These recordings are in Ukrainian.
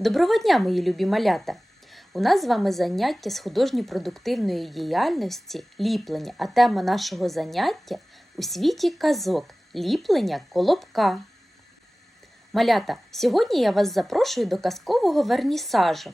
Доброго дня, мої любі малята! У нас з вами заняття з художньо-продуктивної діяльності ліплення, а тема нашого заняття у світі казок ліплення колобка. Малята, сьогодні я вас запрошую до казкового вернісажу.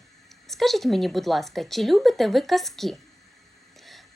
Скажіть мені, будь ласка, чи любите ви казки?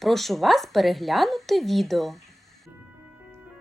Прошу вас переглянути відео.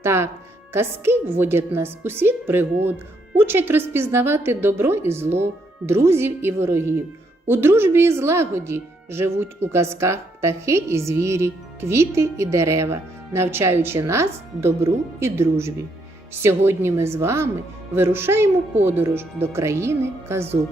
Так, казки вводять нас у світ пригод, учать розпізнавати добро і зло, друзів і ворогів. У дружбі і злагоді живуть у казках птахи і звірі, квіти і дерева, навчаючи нас добру і дружбі. Сьогодні ми з вами вирушаємо подорож до країни казок.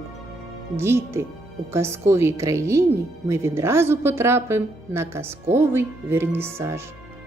Діти, у казковій країні ми відразу потрапимо на казковий вернісаж.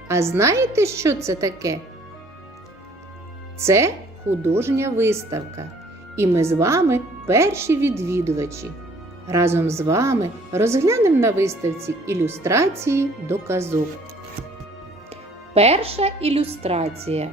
А знаєте, що це таке? Це художня виставка. І ми з вами перші відвідувачі. Разом з вами розглянемо на виставці ілюстрації до казок. Перша ілюстрація.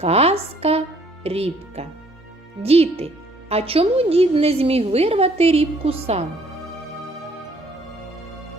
Казка рібка. Діти, а чому дід не зміг вирвати рібку сам?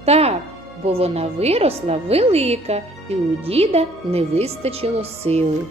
Так, бо вона виросла велика, і у діда не вистачило сили.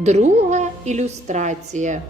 Друга ілюстрація.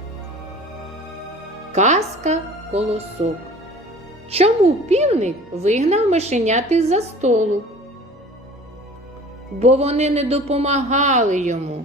Казка колосок. Чому півник вигнав мишеняти за столу? Бо вони не допомагали йому.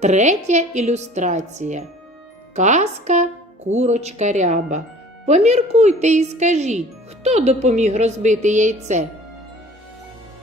Третя ілюстрація. Казка курочка ряба. Поміркуйте і скажіть, хто допоміг розбити яйце?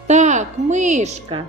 Так, мишка.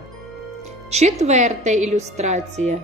Четверта ілюстрація.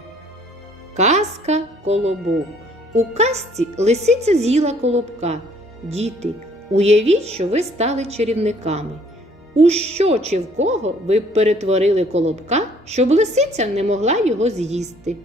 Казка колобок. У казці лисиця з'їла колобка. Діти, уявіть, що ви стали чарівниками. У що чи в кого ви перетворили колобка, щоб лисиця не могла його з'їсти?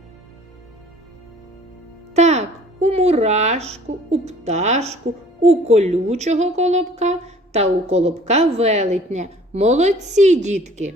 Так, у мурашку, у пташку, у колючого колобка та у колобка велетня. Молодці, дітки!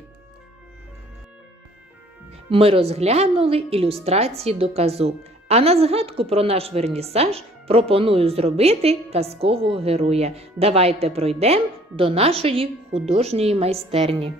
Ми розглянули ілюстрації до казок, а на згадку про наш вернісаж пропоную зробити казкового героя. Давайте пройдемо до нашої художньої майстерні.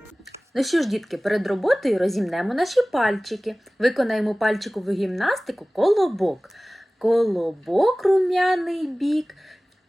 Ну що ж, дітки, перед роботою розімнемо наші пальчики. Виконаємо пальчикову гімнастику колобок. Колобок рум'яний бік,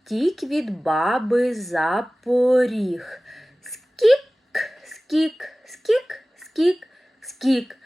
втік від баби за поріг. Скік, скік, скік, скік, скік.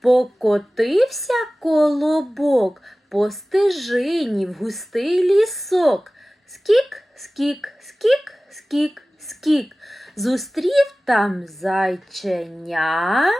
Покотився колобок по стежині в густий лісок. Скік, скік, скік, скік, скік. Зустрів там зайченя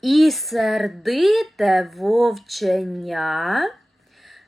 і сердите вовченя,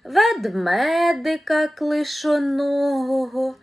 ведмедика клишоногого,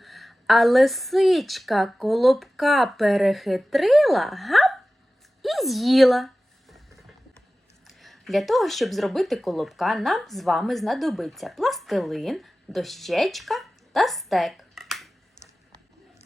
а лисичка колобка перехитрила гап і з'їла. Для того, щоб зробити колобка, нам з вами знадобиться пластилин, дощечка та стек.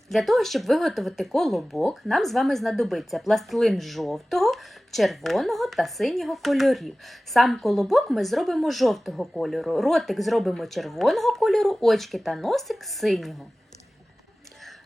Для того, щоб виготовити колобок, нам з вами знадобиться пластилин жовтого, червоного та синього кольорів. Сам колобок ми зробимо жовтого кольору, ротик зробимо червоного кольору, очки та носик синього.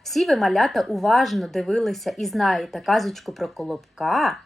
Всі ви малята уважно дивилися і знаєте казочку про колобка.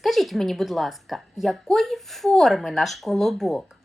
Скажіть мені, будь ласка, якої форми наш колобок?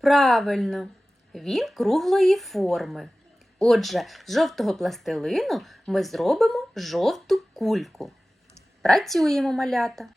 Правильно, він круглої форми. Отже, з жовтого пластилину ми зробимо жовту кульку. Працюємо малята.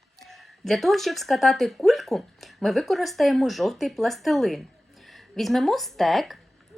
Для того, щоб скатати кульку, ми використаємо жовтий пластилин. Візьмемо стек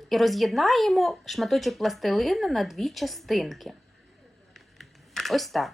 і роз'єднаємо шматочок пластилина на дві частинки. Ось так.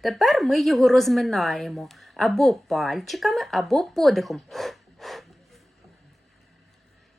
Тепер ми його розминаємо або пальчиками, або подихом.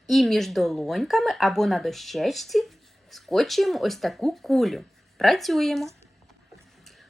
І між долоньками або на дощечці скочуємо ось таку кулю. Працюємо.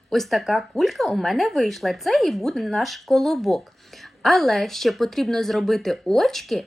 Ось така кулька у мене вийшла. Це і буде наш колобок. Але ще потрібно зробити очки,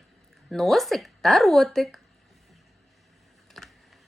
носик та ротик.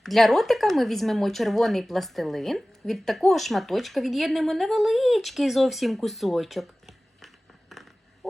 Для ротика ми візьмемо червоний пластилин. Від такого шматочка від'єднемо невеличкий зовсім кусочок.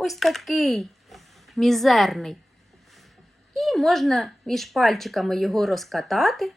Ось такий мізерний. І можна між пальчиками його розкатати,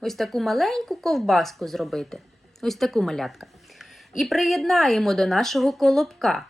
ось таку маленьку ковбаску зробити. Ось таку малятка. І приєднаємо до нашого колобка.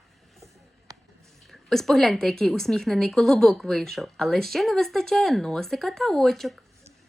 Ось погляньте, який усміхнений колобок вийшов, але ще не вистачає носика та очок.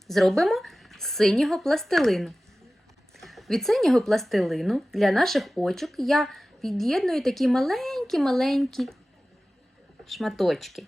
Зробимо з синього пластилину. Від синього пластилину для наших очок я від'єдную такі маленькі-маленькі шматочки.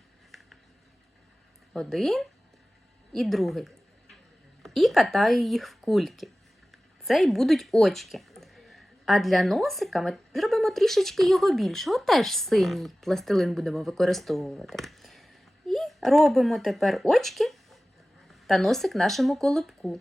Один і другий. І катаю їх в кульки. Це й будуть очки. А для носика ми зробимо трішечки його більшого, теж синій пластилин будемо використовувати. І робимо тепер очки та носик нашому колобку.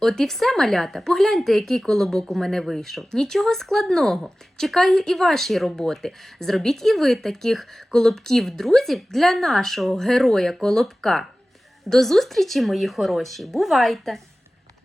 От і все, малята. Погляньте, який колобок у мене вийшов. Нічого складного. Чекаю і ваші роботи. Зробіть і ви таких колобків-друзів для нашого героя колобка. До зустрічі, мої хороші! Бувайте!